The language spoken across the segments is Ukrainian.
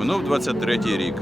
Минув 23-й рік.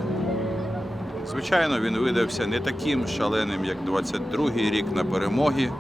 Звичайно, він видався не таким шаленим, як 22-й рік на перемоги,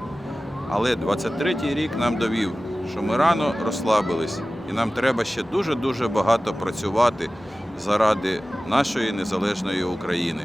але 23-й рік нам довів, що ми рано розслабились, і нам треба ще дуже-дуже багато працювати заради нашої незалежної України.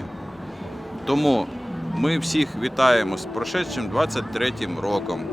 Тому ми всіх вітаємо з прошедшим 23-м роком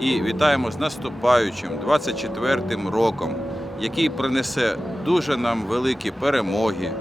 і вітаємо з наступаючим 24-м роком, який принесе дуже нам великі перемоги.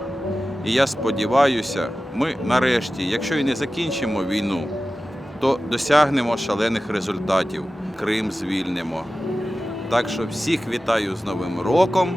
І я сподіваюся, ми нарешті, якщо і не закінчимо війну, то досягнемо шалених результатів. Крим звільнимо. Так що всіх вітаю з Новим роком.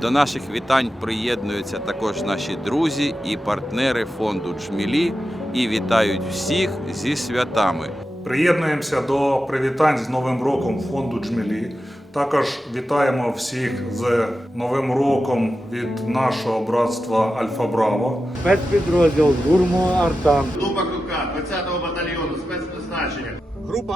До наших вітань приєднуються також наші друзі і партнери фонду Джмілі і вітають всіх зі святами. Приєднуємося до привітань з Новим роком фонду Джмілі. Також вітаємо всіх з Новим роком від нашого братства Альфа Браво. спецпідрозділ Гурмо Артан. Група Крука 20-го батальйону спецпризначення Група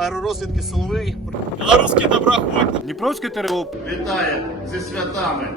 аеророзвідки Соловей Дніпровський ТРО. вітає зі святами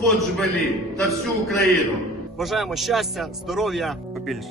фонд Жмелі та всю Україну. бажаємо щастя, здоров'я, побільше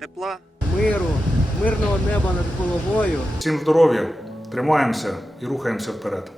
тепла. миру, мирного неба над головою. Всім здоров'я, тримаємося і рухаємося вперед.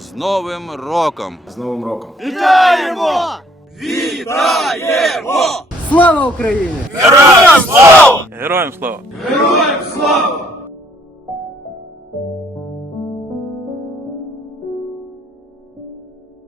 З Новим роком! З Новим роком! Вітаємо! Вітаємо! Слава Україні! Героям слава!